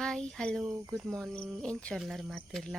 Hi, hello, good morning. ಎಂಚೊಲ್ಲರು ಮಾತಿರ್ಲ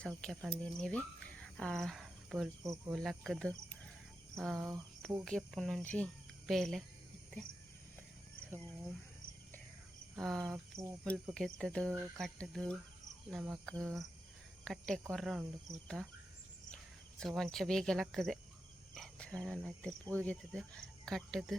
ಸೌಖ್ಯ ಬಂದಿದ್ದೀವಿ ಬೊಲ್ಪೋಗು ಲಕ್ಕದು ಪೂಗೆ ಪುನೊಂಜಿ ಬೇಲೆ ಇತ್ತೆ. ಸೊ ಪೂ ಬುಲ್ಪು ಗೆತ್ತದು ಕಟ್ಟದು, ನಮಕ್ ಕಟ್ಟೆ ಕೊರ್ರ ಉಂಡು ಪೂತ. ಸೊ ಒಂಚ ಬೇಗ ಲಕ್ಕದೆ. ಚೆನ್ನಾಗೈತೆ ಪೂ ಗೆತ್ತದು ಕಟ್ಟದು,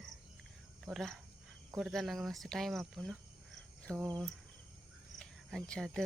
ಪೂರ. ಕುಡ್ದ ನಂಗೆ ಮಸ್ತ್ ಟೈಮ್ ಆಪುಂಡು. ಸೊ ಅಂಚಾದ್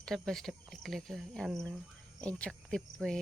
ಸ್ಟೆಪ್ ಬೈ ಸ್ಟೆಪ್ ನಿಕ್ಲೆಗ್ ಅನ್ನು ಎಂಚಕ್ ತಿಪ್ಪೆ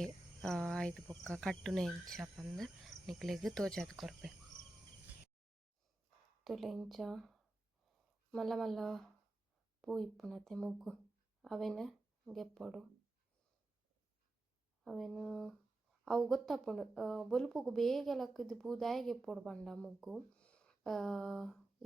ಆಯ್ತು ಬೊಕ್ಕ ಕಟ್ಟುನ ಎಂಚ ಪಂದ್ ನಿಕ್ಲೆಗ್ ತೋಜಾದ್ ಕೊರ್ಪೆ ಇಂಚ ಮಲ್ಲ ಮಲ್ಲ ಪೂ ಇಪ್ಪುನತೆ ಮೊಗ್ಗು. ಅವೆನ್ ಗೆಪ್ಪಡು. ಅವೆನ್ ಅವು ಗೊತ್ತಾಪುಂಡು ಬೊಲುಪುಗು ಬೇಗ ಲಕ್ಕುದು ಪೂ ಗೆಪ್ಪಡು ಬಂಡ ಮುಗ್ಗು.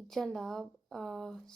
ಇಜ್ಜಂಡ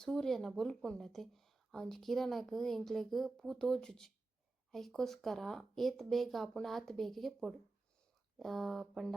ಸೂರ್ಯನ ಬೊಲ್ಪುಂಡತೆ. ಒಂಜಿ ಕಿರಣಕ್ಕೆ ಎಂಕ್ಲೆಗ್ ಪೂ ತೋಜುಜಿ. ಐಕೋಸ್ಕರ ಏತ್ ಬೇಗ ಆಪುಂಡು ಆತ್ ಬೇಗ ಪೊಡು. ಪಂಡ.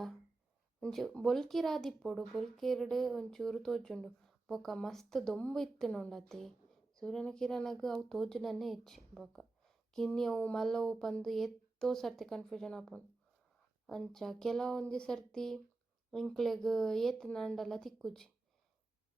ಒಂಜಿ ಬೊಲ್ಕಿರಾದಿಪ್ಪೊಡು ಬೊಲ್ಕೆರ್ಡ್ ಒಂಚೂರು ತೋಜುಂಡು. ಬೊಕ ಮಸ್ತ್ ದೊಂಬು ಇತ್ತ್ಂಡತೆ ಸೂರ್ಯನ ಕಿರಣಗ್ ಅವು ತೋಜುಂಡನೆ ಹೆಚ್ಚಿ ಬೊಕ. ಕಿನ್ಯವು ಮಲ್ಲವು ಪಂದ್ ಎತ್ತೋ ಸರ್ತಿ ಕನ್ಫ್ಯೂಷನ್ ಆಪುಂಡು. ಅಂಚ ಕೆಲವೊಂಜಿ ಸರ್ತಿ ಎಂಕ್ಲೆಗ್ ಏತ್ ನಂಡಲ ತಿಕ್ಕುಜಿ.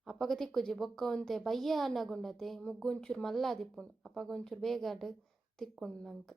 ಅಪಗ ತಿಕ್ಕುಜಿ ಬೊಕ್ಕ ಒಂತೆ ಬಯ್ಯ ಆನಗುಂಡತೆ ಮುಗ್ಗು ಒಂಚೂರು ಮಲ್ಲ ಆದಿಪ್ಪುಂಡು ಅಪಗ ಒಂಚೂರು ಬೇಗಡ್ ತಿಕ್ಕುಂಡು ನಂಕ್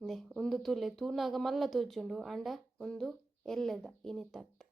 ಉಂದೆ ಉಂದು ತುಲೆ ತೂನಗ ಮಲ್ಲ ತೋಜುಂಡು ಆಂಡ ಉಂದು ಎಲ್ಲೆದ ಇನಿತತ್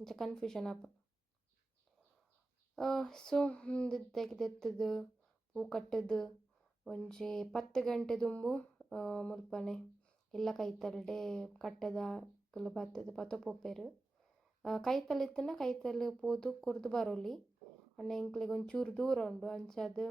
ಅಂಚ ಕನ್ಫ್ಯೂಷನ್ ಆಪ. ಸೊ ಉಂದು ತೆಗ್ದೆತ್ತುದು ಹೂ ಕಟ್ಟುದ್, ಒಂಜಿ ಪತ್ತು ಗಂಟೆ ದುಂಬು ಮುಲ್ಪನೆ ಇಲ್ಲ ಕೈತಲ್ಡೆ ಕಟ್ಟದ ಅಕುಲು ಬತ್ತುದು ಪತ್ತ ಪೋಪೆರ್ ಕೈತಲ್ ಇತ್ತನ ಕೈತಲ್ ಪೋದು, ಕೊರ್ದು ಬರೊಲಿ. ಅಣ್ಣ ಎಂಕ್ಲೆಗ್ ಒಂಚೂರು ದೂರ ಉಂಡು. ಅಂಚಾದ್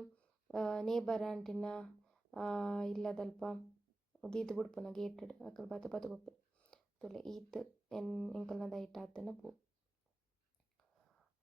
ನೇಬರ್ ಆಂಟಿನ ಇಲ್ಲದಲ್ಪ ದೀದ್ ಬುಡ್ಪುನ ಗೇಟ್ಡ್ ಅಕಲ್ ಬಾತು ಬಾತು ಪೋಪೆ ತುಲೆ ಈತ್, ಎನ್ ಇಂಕಲ್ನ ದೈಟ್ ಆತನ ಪೂ.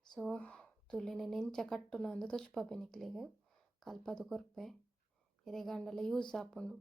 ಸೊ, ತುಲೆ ಎಂಚ ಕಟ್ಟುನ ಅಂದು ತೊಚ್ಪಾಪೆ ನಿಕ್ಲೆಗ್. ಕಲ್ಪದು ಕೊರ್ಪೆ. ಎರೆಗಾಂಡಲ ಯೂಸ್ ಆಪುಂಡು.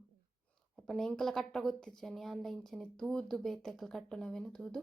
ಅಪ್ಪ ಎಂಕಲ ಕಟ್ಟ ಗೊತ್ತಿಜ್ಜನಿ ಆಂಡ ಇಂಚನೆ ತೂದ್ ಕಟ್ಟು ಕಟ್ಟುನವೆನ್ ತೂದು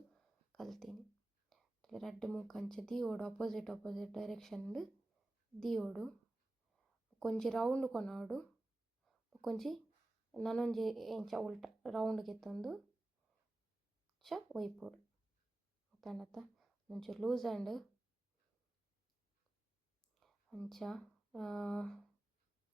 ಕಲ್ತೀನಿ. ರಡ್ಡ್ ಮೂಕ್ ಅಂಚ ದೀವೊಡು ಅಪೋಸಿಟ್ ಅಪೋಸಿಟ್ ಡೈರೆಕ್ಷನ್ಡ್ ದೀವೊಡು ಬೊಕೊಂಜಿ ರೌಂಡ್ ಕೊನೊಡು ಬೊಕೊಂಜಿ ನನೊಂಜಿ ಇಂಚ ಉಲ್ಟ ರೌಂಡ್ ದೆತ್ತೊಂದು ಇಂಚ ಒಯ್ಪೊಡು ಪಂಡತ ಒಂಚೂರು ಲೂಸ್ ಆಂಡ್ ಅಂಚ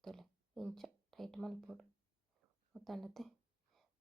ತೊಲೆ ಇಂಚ ಟೈಟ್ ಮಲ್ಪೊಡು ಒತ್ತಂಡತೆ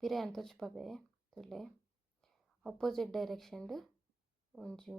ಪಿರಾಯಿನ್ ತೋಜ್ಪಾಪೆ ತುಲೆ ಅಪೋಸಿಟ್ ಡೈರೆಕ್ಷನ್ಡ್ ಒಂಜಿ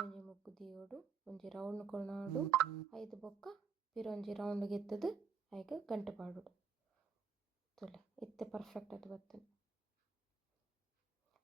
ಒಂಜಿ ಮುಕ್ಕು ದೀವೊಡು ಒಂಜಿ ರೌಂಡ್ ಕೊನೊಡು ಐದು ಬೊಕ್ಕ ಪಿರೊಂಜಿ ರೌಂಡ್ ಗೆತ್ತದು ಐಕ್ ಗಂಟು ಪಾಡುಡು ತುಲೆ ಇತ್ತೆ ಪರ್ಫೆಕ್ಟ್ ಆದ್ ಬರ್ತುಂಡು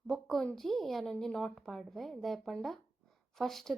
ಬೊಕ್ಕ ಒಂಜಿ ಯಾನೊಂಜಿ ನಾಟ್ ಪಾಡ್ವೆ. ದಾಯೆ ಪಂಡ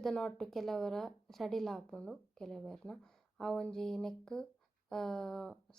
ದ ನಾಟ್ ಕೆಲವರ ಸಡಿಲ ಆಪುಂಡು ಕೆಲವೆರ್ನ ಆ ಒಂಜಿ ನೆಕ್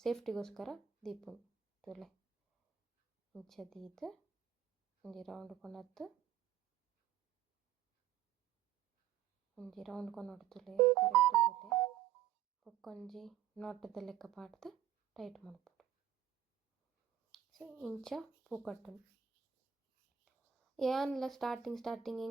ಸೇಫ್ಟಿಗೋಸ್ಕರ ದೀಪುಂಡು ತುಲೆ ಇಂಚ ದೀದ್ ಒಂಜಿ ರೌಂಡ್ ಕೊನೊತ್ತು. ಒಂಜಿ ರೌಂಡ್ ಕೊನೊಡು ತುಲೆ ಕರೆಕ್ಟ್ ತುಲೆ ಬೊಕೊಂಜಿ ನಾಟ್‌ದ ಲೆಕ್ಕ ಪಾಡ್ದ್ ಟೈಟ್ ಮಲ್ಪೊಡು ಸೊ, ಇಂಚ ಪೂ ಕಟ್ಟುನು ಯಾನ್ಲ ಸ್ಟಾರ್ಟಿಂಗ್ ಸ್ಟಾರ್ಟಿಂಗ್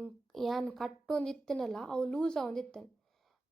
ಯಾನ್ ಕಟ್ಟೊಂದು ಇತ್ತ್ಂಡಲ ಅವು ಲೂಸ್ ಆವೊಂದಿತ್ತೆನೆ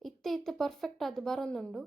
ಇತ್ತೆ ಇತ್ತೆ ಪರ್ಫೆಕ್ಟ್ ಆದ್ ಬರೊಂದುಂಡು.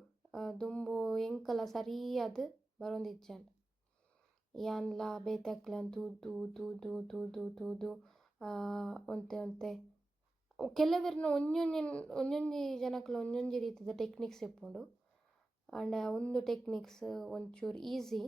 ದುಂಬು ಎಂಕಲ ಸರಿ ಆದ್ ಬರೊಂದಿಜ್ಜಂಡ್ ಯಾನ್ಲ ಬೇತೆಕ್ಲೆನ್ ತೂದು ತೂದು ತೂದು ತೂದು ಒಂತೆ ಒಂತೆ. ಕೆಲವೆರ್ನ ಒಂಜೊಂಜಿ ಒಂಜೊಂಜಿ ಜನಕ್ಕೆ ಒಂಜೊಂಜಿ ರೀತಿದ ಟೆಕ್ನಿಕ್ಸ್ ಇಪ್ಪುಂಡು ಆಂಡ ಉಂದು ಟೆಕ್ನಿಕ್ಸ್ ಒಂಚೂರು ಈಸಿ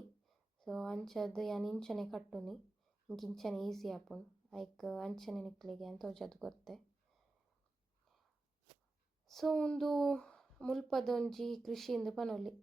ಸೊ ಅಂಚಾದ್ ಯಾನ್ ಇಂಚನೆ ಕಟ್ಟುನಿ ಇಂಕ್ ಇಂಚನೆ ಈಸಿ ಆಪುಂಡು ಐಕ್ ಅಂಚನೆ ನಿಕ್ಲೆಗ್ ಯಾನ್ ತೋಜಾದ್ ಕೊರ್ತೆ ಸೊ ಉಂದು ಮುಲ್ಪದ ಒಂಜಿ ಕೃಷಿ ಇಂದ್ ಪನೊಲಿ,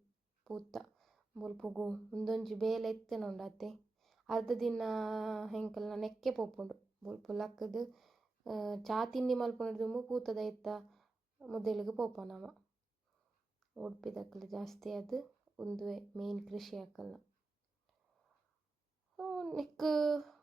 ಪೂತ, ಮುಲ್ಪುಗು ಉಂದೊಂಜಿ ಬೇಲೆ ಇತ್ತೆನೊಂಡತೆ ಅರ್ಧ ದಿನ ಎಂಕಲ್ನ ನೆಕ್ಕೆ ಪೋಪುಂಡು, ಮುಲ್ಪು ಲಕ್ಕುದು ಚಾ ತಿಂಡಿ ಮಲ್ಪುನಗ ಕೂತದ ಇತ್ತ. ಮೊದಲಿಗೆ ಮುದೆಲ್ಗ್ ಪೋಪ ನಮ ಉಡುಪಿದಕ್ಲೆಗ್ ಜಾಸ್ತಿ ಅದು, ಉಂದುವೆ ಮೇನ್ ಕೃಷಿ ಹಾಕಲ್ಲ ನೆಕ್ಕ್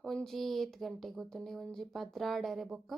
ಒಂಜಿ ಏತ್ ಗಂಟೆಗ್ ಗೊತ್ತುಂಡೆ ಒಂಜಿ ಪದ್ರಾಡರೆ ಬೊಕ್ಕ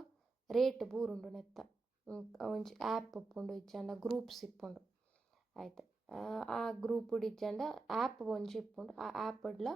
ರೇಟ್ ಬೂರುಂಡು ನೆತ್ತ. ಒಂಜಿ ಆ್ಯಪ್ ಇಪ್ಪುಂಡು ಇಜ್ಜಂಡ ಗ್ರೂಪ್ಸ್ ಇಪ್ಪುಂಡು. ಆಯ್ತು. ಆ ಗ್ರೂಪ್ ಇಜ್ಜಂಡ ಆ್ಯಪ್ ಒಂಜಿ ಇಪ್ಪುಂಡು, ಆ ಆ್ಯಪ್ಡ್ಲ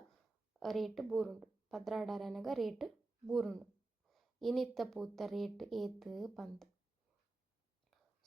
ರೇಟ್ ಬೂರುಂಡು. ಪದ್ರಾಡರೆನಗ ರೇಟ್ ಬೂರುಂಡು. ಇನಿತ್ತ ಪೂತ ರೇಟ್ ಏತ್ ಪಂದ್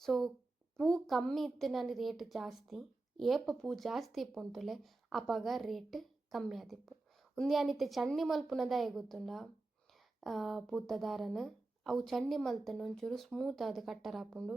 ಸೊ ಪೂ ಕಮ್ಮಿ ಇತ್ತಿನಂಡ್ ರೇಟ್ ಜಾಸ್ತಿ ಏಪ ಪೂ ಜಾಸ್ತಿ ಇಪ್ಪುಂತುಲೆ ಅಪಗ ರೇಟ್ ಕಮ್ಮಿ ಆದಿಪ್ಪು ಉಂದು ಯಾನಿತ್ತೆ ಚಂಡಿ ಮಲ್ಪುನದ ಗೊತ್ತುಂಡ ಪೂತ ದಾರನ್ ಅವು ಚಂಡಿ ಮಲ್ತನ ಒಂಚೂರು ಸ್ಮೂತ್ ಆದ್ ಕಟ್ಟರ್ ಆಪುಂಡು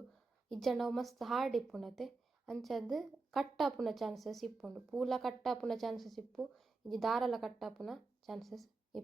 ಇಜ್ಜಂಡ ಅವು ಮಸ್ತ್ ಹಾರ್ಡ್ ಇಪ್ಪುಂಡತೆ ಅಂಚದ್ ಕಟ್ಟಾಪುನ ಚಾನ್ಸಸ್ ಇಪ್ಪುಂಡು ಪೂಲ ಕಟ್ಟಾಪುನ ಚಾನ್ಸಸ್ ಇಪ್ಪು ಇಜ್ಜಿ ದಾರಲ ಕಟ್ಟಾಪುನ ಚಾನ್ಸಸ್ ಇಪ್ಪುಂಡು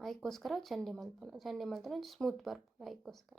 ಐಕೋಸ್ಕರ ಚಂಡಿ ಮಲ್ಪನ ಚಂಡಿ ಮಲ್ಪನ ಸ್ಮೂತ್ ಬರ್ಪುಂಡು ಐಕೋಸ್ಕರ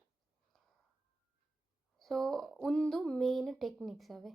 ಸೊ ಉಂದು ಮೇನ್ ಟೆಕ್ನಿಕ್ಸ್ ಅವೆ.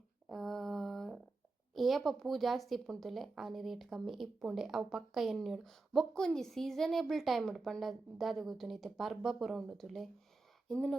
ಏಪ ಪೂ ಜಾಸ್ತಿ ಇಪ್ಪುಂತುಲೆ ಆನೆ ರೇಟ್ ಕಮ್ಮಿ ಇಪ್ಪುಂಡೆ. ಅವು ಪಕ್ಕ ಎಣ್ಣೆಡು ಬೊಕ್ಕೊಂಜಿ ಸೀಸನೇಬಲ್ ಟೈಮ್ ಪಂಡ ದಾದ ಗೊತ್ತುಂಡು ಪರ್ಬ ಪೂರ ಉಂಡುತುಲೆ.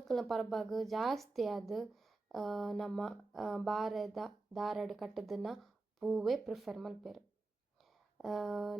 ತುಲೆ ಪರ್ಬಾಗ ಜಾಸ್ತಿ ಆದ್ ನಮ್ಮ ಬಾರೆದ ದಾರಡ್ ಕಟ್ಟದನ್ನ ಪೂವೇ ಪ್ರಿಫರ್ ಮಲ್ಪೆರ್.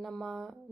ನಮ್ಮ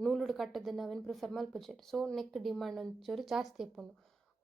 ನೂಲುಡು ಕಟ್ಟದ ಅವೆನ್ ಪ್ರಿಫರ್ ಮಲ್ಪುಜೆ ಸೊ ನೆಕ್ ಡಿಮಾಂಡ್ ಒಂಚೂರು ಜಾಸ್ತಿ ಇಪ್ಪುಂಡು.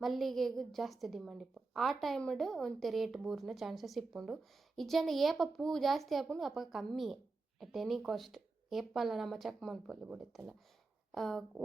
ಮಲ್ಲಿಗೆಗ್ ಜಾಸ್ತಿ ಡಿಮಾಂಡ್ ಇಪ್ಪು ಆ ಟೈಮ್ಡ್ ಒಂತೆ ರೇಟ್ ಬೂರ್ನ ಚಾನ್ಸಸ್ ಇಪ್ಪುಂಡು. ಇಜ್ಜಂಡ ಏಪ ಪೂ ಜಾಸ್ತಿ ಆಪುಂಡು ಅಪ್ಪ ಕಮ್ಮಿಯೇ ಎಟ್ ಎನಿ ಕಾಸ್ಟ್ ಏಪಲ ನಮ್ಮ ಚೆಕ್ ಮಲ್ಪಲ್ಲಿ ಬಿಡುತ್ತಲ್ಲ.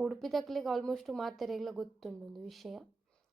ಉಡುಪಿ ತಕ್ಕಲಿಗೆ ಆಲ್ಮೋಸ್ಟ್ ಮಾತೆರೆಗ್ಲ ಗೊತ್ತುಂಡು ಒಂದು ವಿಷಯ.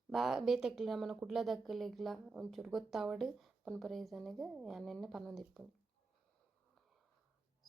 ಬಾ ಬೇತೆಕ್ಲೆ ನಮ್ಮನ ಕುಡ್ಲದಕ್ಲೆಗ್ಲ ಒಂಚೂರು ಗೊತ್ತಾವಡ್. ಪನ್ಪು ರೀಸನ್ಗ್ ಯಾನೆನ್ನ ಪನೊಂದಿಪ್ಪುಂಡು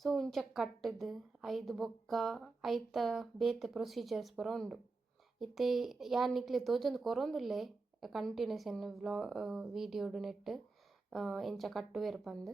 ಸೊ ಇಂಚ ಕಟ್ಟುದು, ಐದು ಬೊಕ್ಕ, ಐತ ಬೇತೆ ಪ್ರೊಸೀಜರ್ಸ್ ಪೂರ ಉಂಡು. ಇತ್ತೆ ಯಾನ್ ನಿಕ್ಲೆ ತೋಜೊಂದು ಕೊರೊಂದುಲ್ಲೆ ಕಂಟಿನ್ಯೂಸ್ ಎನ್ನ ವ್ಲಾ ವೀಡಿಯೋಡು ನೆಟ್ ಎಂಚ ಕಟ್ಟುವೆರ್ ಪಂದ್.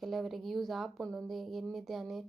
ಕೆಲವರಿಗೆ ಯೂಸ್ ಆಪುಂಡು ಉಂದು ಎನ್ನಿದೆ ಆನೆ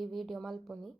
ಈ ವಿಡಿಯೋ ಮಲ್ಪುನಿ.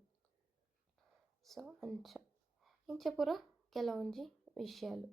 ಸೊ ಅಂಚ, ಇಂಚ ಪೂರ ಕೆಲವೊಂಜಿ ವಿಷಯಲು.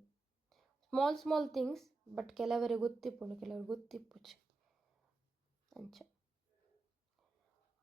ಸ್ಮಾಲ್ ಸ್ಮಾಲ್ ಥಿಂಗ್ಸ್ ಬಟ್ ಕೆಲವರಿಗೆ ಗೊತ್ತಿಪ್ಪುಂಡು ಕೆಲವರು ಗೊತ್ತಿಪ್ಪುಜಿ ಅಂಚ.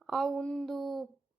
ಆ ಉಂದು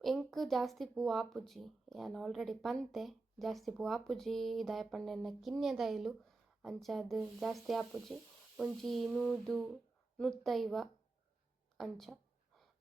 ಎಂಕ್ ಜಾಸ್ತಿ ಪೂ ಆಪುಜಿ ಯಾನ್ ಆಲ್ರೆಡಿ ಪಂತೆ, ಜಾಸ್ತಿ ಪೂ ಆಪುಜಿ ದಾಯೆ ಪಂಡ ಕಿನ್ಯದಾಯೆಲು ಅಂಚಾದ್ ಜಾಸ್ತಿ ಆಪುಜಿ ಒಂಜಿ ನೂದು, ನುತ್ತೈವ ಅಂಚ.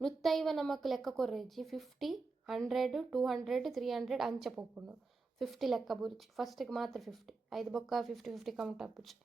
ನುತ್ತೈವ ನಮಕ್ ಲೆಕ್ಕ ಕೊರ್ರೆಜಿ fifty hundred two hundred three hundred ಅಂಚ ಪೋಪುಂಡು ಫಿಫ್ಟಿ ಲೆಕ್ಕ ಬುರ್ಜಿ ಫಸ್ಟ್ಗ್ ಮಾತ್ರ ಫಿಫ್ಟಿ ಐದು ಬೊಕ್ಕ ಫಿಫ್ಟಿ ಫಿಫ್ಟಿ ಕೌಂಟ್ ಆಪುಜಿ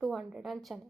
ಟೂ ಹಂಡ್ರೆಡ್ ಅಂಚನೆ.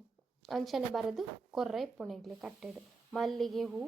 ಅಂಚನೆ ಬರದು ಕೊರ್ರೆ ಕಟ್ಟೆಡು ಕಟ್ಟೆಡ್. ಮಲ್ಲಿಗೆ ಹೂ,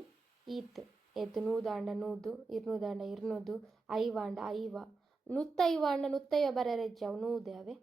ಈತ್. ಎತ್ತು ನೂದಾಂಡ ನೂದು ಇರ್ನೂದಾಂಡ, ಇರ್ನೂದು, ಐವಾಂಡ, ಐವ. ನುತ್ತೈವಾಂಡ, ನುತ್ತೈವ ಬರೆರೆಜ್ಜಿ ಅವು ನೂದೆ ಅವೆ.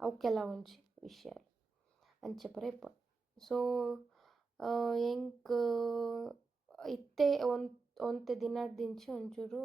ಅವಕ್ಕೆಲ್ಲ ಒಂಜಿ ವಿಷಯ ಅಂಚ ಪೂರ ಇಪ್ಪ ಸೊ ಎಂಕ್, ಇತ್ತೆ ಒಂತ್ ಒಂತೆ ದಿನಡ್ದಿಂಚಿ ಒಂಚೂರು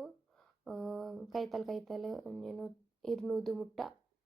ಕೈತಲ್ ಕೈತಲ್ ಒಂಜಿ ನು ಇರ್ನೂದು ಮುಟ್ಟ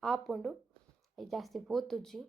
ಆಪೊಂಡು. ಜಾಸ್ತಿ ಪೋತುಜ್ಜಿ.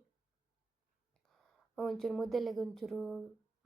ಒಂಚೂರು ಮುದ್ದೆಲೆಗ್ ಒಂಚೂರು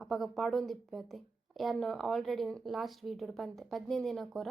ಅಪಗ ಪಾಡೊಂದಿಪ್ಪೆತೆ ಯಾನ್ ಆಲ್ರೆಡಿ ಲಾಸ್ಟ್ ವೀಡಿಯೋಡು ಪಂತೆ ದಿನ ಕೊರ?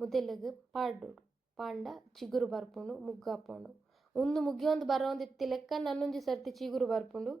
ಮುದೆಲೆಗ್ ಪಾಡ್ದುಂಡು ಪಾಂಡ, ಚಿಗುರು ಬರ್ಪುಂಡು ಮುಗ್ಗಾಪುಂಡು ಉಂದು ಮುಗಿಯೊಂದು ಇತ್ತಿ ಲೆಕ್ಕ ನನ್ನೊಂಜಿ ಸರ್ತಿ ಚಿಗುರು ಬರ್ಪುಂಡು.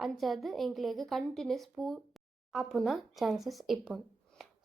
ಅಂಚಾದ್ ಎಂಕ್ಲೆಗ್ ಕಂಟಿನ್ಯೂಸ್ ಪೂ ಆಪುನ ಚಾನ್ಸಸ್ ಇಪ್ಪುಂಡು.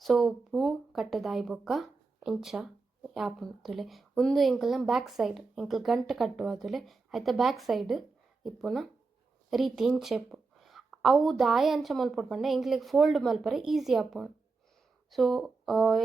ಸೊ ಪೂ ಕಟ್ಟದಾಯಿ ಬೊಕ್ಕ ಇಂಚ ಆಪುಂಡು ತುಲೆ. ಉಂದು ಎಂಕಲ್ನ ಬ್ಯಾಕ್ ಸೈಡ್ ಎಂಕಲ್ ಗಂಟು ಕಟ್ಟುವ ತುಲೆ. ಐತ ಬ್ಯಾಕ್ ಸೈಡ್ ಇಪ್ಪುನ ರೀತಿ ಇಂಚ ಇಪ್ಪು. ಅವು ದಾಯ ಅಂಚ ಮಲ್ಪೊಡು ಪಂಡ ಎಂಕ್ಲೆಗ್ ಫೋಲ್ಡ್ ಮಲ್ಪರೆ ಈಸಿ ಆಪುಂಡು ಸೊ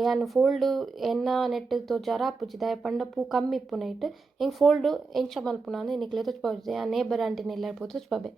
ಯಾನ್ ಫೋಲ್ಡ್ ಎನ್ನ ನೆಟ್ ತೋಜಾರ ಆಪುಜಿ ದಾಯ ಪಂಡ ಪೂ ಕಮ್ಮಿ ಇಪ್ಪುನೈಟ್ ಎಂಕ್ ಫೋಲ್ಡ್ ಎಂಚ ಮಲ್ಪುನ ಅಂದ್ ನಿಕ್ಲೆ ತೋಜ್ಪಾವುಜಿ ಆ ನೇಬರ್ ಆಂಟಿನ ಎಲ್ಲಾರ್ ಪೋದು ತೋಜ್ಪಾಬೆ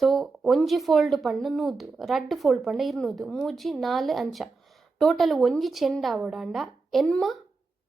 ಸೊ ಒಂಜಿ ಫೋಲ್ಡ್ ಪಂಡ ನೂದು, ರಡ್ಡ್ ಫೋಲ್ಡ್ ಪಂಡ ಇರ್ನೂದು, ಮೂಜಿ ನಾಲ್ ಅಂಚ. ಟೋಟಲ್ ಒಂಜಿ ಚೆಂಡ ಆವೊಡಾಂಡ, ಎನ್ಮ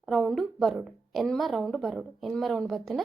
ರೌಂಡು ಬರೋಡು, ಎನ್ಮ ರೌಂಡ್ ಬರೋಡು, ಎನ್ಮ ರೌಂಡ್ ಬತ್ತಿನ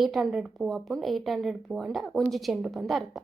ಏಯ್ಟ್ ಹಂಡ್ರೆಡ್ ಪೂ ಆಪುಂಡು ಏಯ್ಟ್ ಹಂಡ್ರೆಡ್ ಪೂ ಆಂಡ ಒಂಜಿ ಚೆಂಡು ಪಂದ ಅರ್ಥ.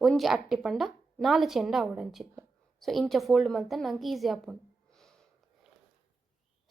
ಒಂಜಿ ಅಟ್ಟಿ ಪಂಡ ನಾಲ್ ಚೆಂಡು ಆವೊಡಂಚಿತ್ತು ಸೊ ಇಂಚ ಫೋಲ್ಡ್ ಮಲ್ತನ ನಂಗೆ ಈಸಿ ಆಪುಂಡು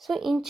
ಸೊ ಇಂಚ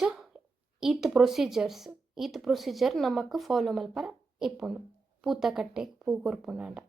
ಈತ್ ಪ್ರೊಸೀಜರ್ಸ್ ಈತ್ ಪ್ರೊಸೀಜರ್ ನಮಕ್ ಫಾಲೋ ಮಲ್ಪರ ಇಪ್ಪುಂಡು ಪೂತ ಕಟ್ಟೆಗ್ ಪೂ ಕೊರ್ಪುಂಡಾಂಡ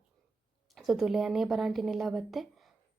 ಸೊ ತುಲೆ ಆ ನೇಬರ್ ಆಂಟಿನಿಲ್ಲ ಬತ್ತೆ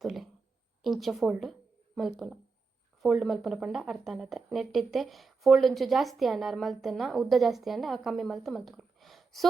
ತುಲೆ ಇಂಚ ಫೋಲ್ಡ್ ಮಲ್ಪುನ ಫೋಲ್ಡ್ ಮಲ್ಪುನ ಪಂಡ ಅರ್ಥ ಆನತ್ತೆ ನೆಟ್ಟಿತ್ತೆ ಫೋಲ್ಡ್ ಒಂಚೂರು ಜಾಸ್ತಿ ಆಂಡ ಮಲ್ತನ ಉದ್ದ ಜಾಸ್ತಿ ಆಂಡ ಕಮ್ಮಿ ಮಲ್ತು ಮಲ್ತು ಸೊ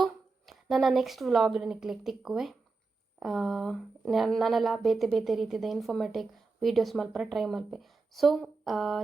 ನನ್ನ ನೆಕ್ಸ್ಟ್ ವ್ಲಾಗ್ ನಿಕ್ಲೆಗ್ ತಿಕ್ಕುವೆ ನನ್ನಲ ಬೇತೆ ಬೇತೆ ರೀತಿಯ ಇನ್ಫಾರ್ಮೇಟಿವ್ ವೀಡಿಯೋಸ್ ಮಲ್ಪರ ಟ್ರೈ ಮಲ್ಪೆ. ಸೊ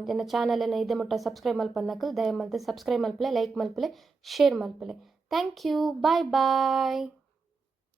ಜನ ಚಾನಲನ್ನು ಇದೇ ಮುಟ್ಟ ಸಬ್ಸ್ಕ್ರೈಬ್ ಮಲ್ಪನ್ನಕಲ್ ದಯ ಮಲ್ತೆ ಸಬ್ಸ್ಕ್ರೈಬ್ ಮಲ್ಪಲೆ ಲೈಕ್ ಮಲ್ಪಲೆ ಶೇರ್ ಮಲ್ಪಲೆ ಥ್ಯಾಂಕ್ ಯು ಬಾಯ್ ಬಾಯ್